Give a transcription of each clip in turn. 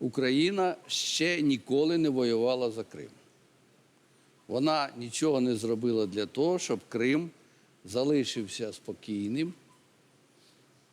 Україна ще ніколи не воювала за Крим. Вона нічого не зробила для того, щоб Крим залишився спокійним,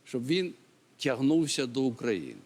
щоб він тягнувся до України.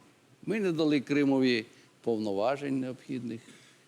Ми не дали Кримові повноважень необхідних,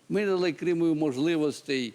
ми не дали Кримові можливостей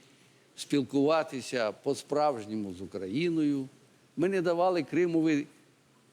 спілкуватися по-справжньому з Україною. Ми не давали Кримові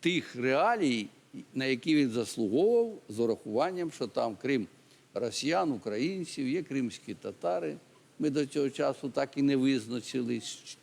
тих реалій, на які він заслуговував, з урахуванням, що там крім росіян, українців, є кримські татари. Ми до цього часу так і не визначились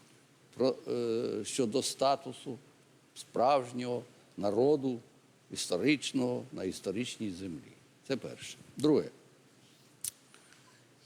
е, щодо статусу справжнього народу, історичного на історичній землі. Це перше. Друге.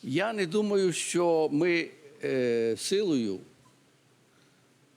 Я не думаю, що ми е, силою,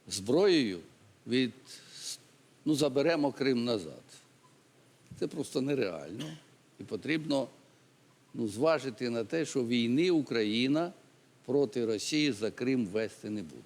зброєю від, ну, заберемо Крим назад. Це просто нереально. І потрібно ну, зважити на те, що війни Україна проти Росії за Крим вести не буде.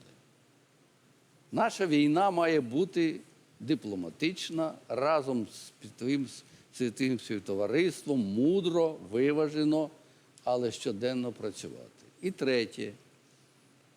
Наша війна має бути дипломатична разом з світовим, світовим співтовариством, мудро, виважено, але щоденно працювати. І третє.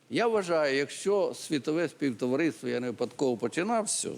Я вважаю, якщо світове співтовариство, я не випадково починав з цього,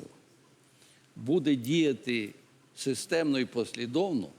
буде діяти системно і послідовно,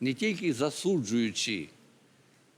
не тільки засуджуючи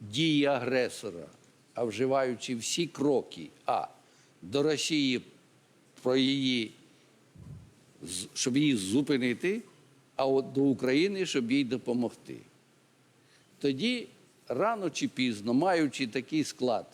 дії агресора, а вживаючи всі кроки а до Росії про її, щоб її зупинити, а от до України, щоб їй допомогти. Тоді рано чи пізно, маючи такий склад,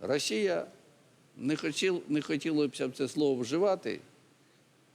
Росія не хотіла, б це слово вживати,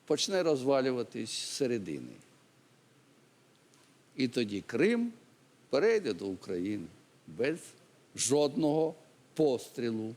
почне розвалюватись зсередини. І тоді Крим перейде до України без жодного пострілу.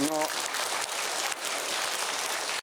Ну,